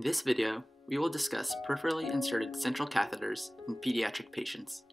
In this video, we will discuss peripherally inserted central catheters in pediatric patients.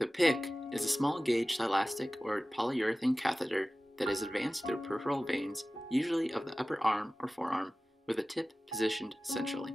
The PICC is a small gauge silastic or polyurethane catheter that is advanced through peripheral veins, usually of the upper arm or forearm, with a tip positioned centrally.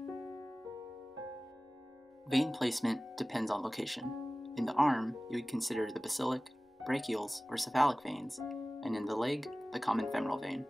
Vein placement depends on location. In the arm, you would consider the basilic, brachials, or cephalic veins, and in the leg, the common femoral vein.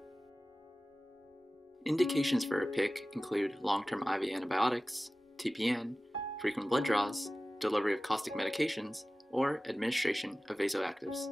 Indications for a PICC include long-term IV antibiotics, TPN, frequent blood draws, delivery of caustic medications, or administration of vasoactives.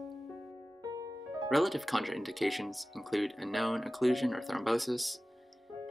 Relative contraindications include a known occlusion or thrombosis,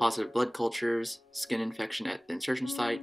positive blood cultures, skin infection at the insertion site,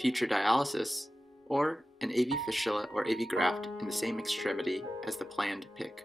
future dialysis, or an AV fistula or AV graft in the same extremity as the planned PICC.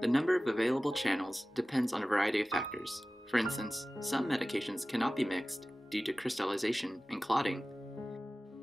The number of available channels depends on a variety of factors. For instance, some medications cannot be mixed due to crystallization and clotting,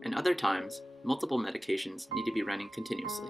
and other times, multiple medications need to be running continuously.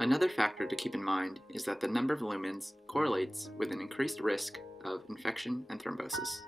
Another factor to keep in mind is that the number of lumens correlates with an increased risk of infection and thrombosis.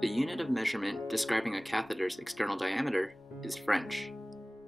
The unit of measurement describing a catheter's external diameter is French.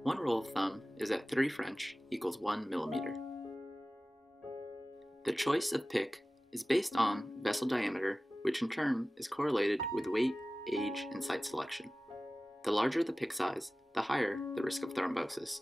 One rule of thumb is that 3 French equals 1 millimeter. The choice of PICC is based on vessel diameter, which in turn is correlated with weight, age, and site selection. The larger the PICC size, the higher the risk of thrombosis.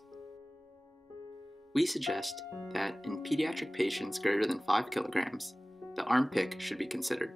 We suggest that in pediatric patients greater than 5 kilograms, the arm PICC should be considered.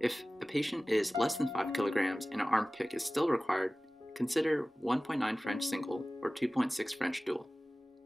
If a patient is less than 5 kilograms and an arm PICC is still required, consider 1.9 French single or 2.6 French dual.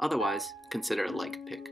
Otherwise, consider a leg PICC.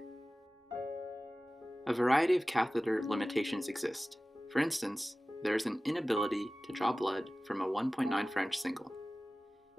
A variety of catheter limitations exist. For instance, there is an inability to draw blood from a 1.9 French single.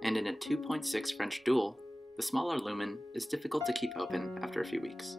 And in a 2.6 French dual, the smaller lumen is difficult to keep open after a few weeks.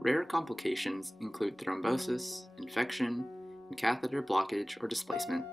Rare complications include thrombosis, infection, and catheter blockage or displacement,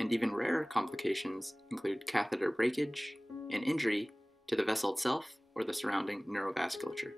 and even rarer complications include catheter breakage and injury to the vessel itself or the surrounding neurovasculature.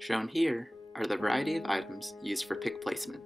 Shown here are the variety of items used for PICC placement.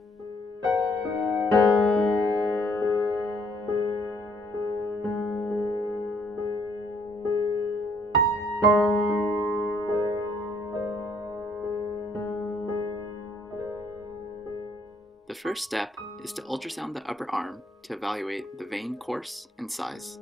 The first step is to ultrasound the upper arm to evaluate the vein course and size.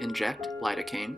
Inject lidocaine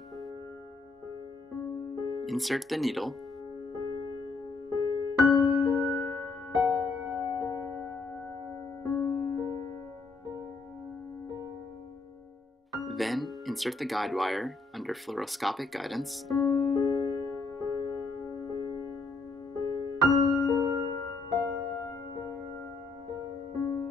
Insert the needle. Then insert the guide wire under fluoroscopic guidance.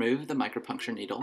Remove the micropuncture needle,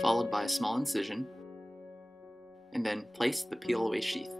followed by a small incision, and then place the peel-away sheath.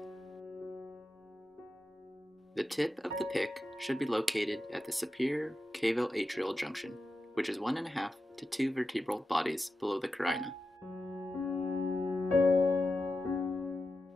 The tip of the PICC should be located at the superior cavo-atrial junction, which is one and a half to two vertebral bodies below the carina.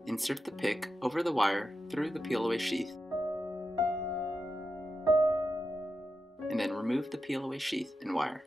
Insert the PICC over the wire through the peel-away sheath remove the peel away sheath and wire.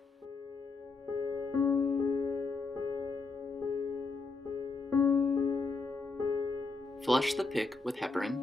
Flush the PICC with heparin.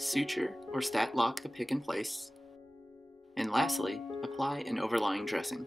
Suture or stat lock the PICC in place. And lastly, apply an overlying dressing.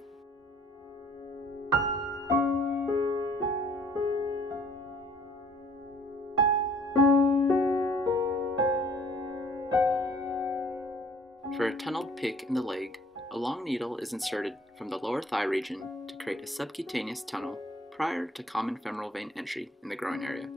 A tunneled PICC in the leg, a long needle is inserted from the lower thigh region to create a subcutaneous tunnel prior to common femoral vein entry in the groin area,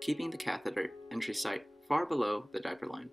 keeping the catheter entry site far below the diaper line.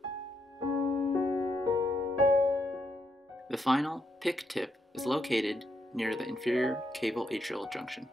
The final PICC tip is located near the inferior caval atrial junction.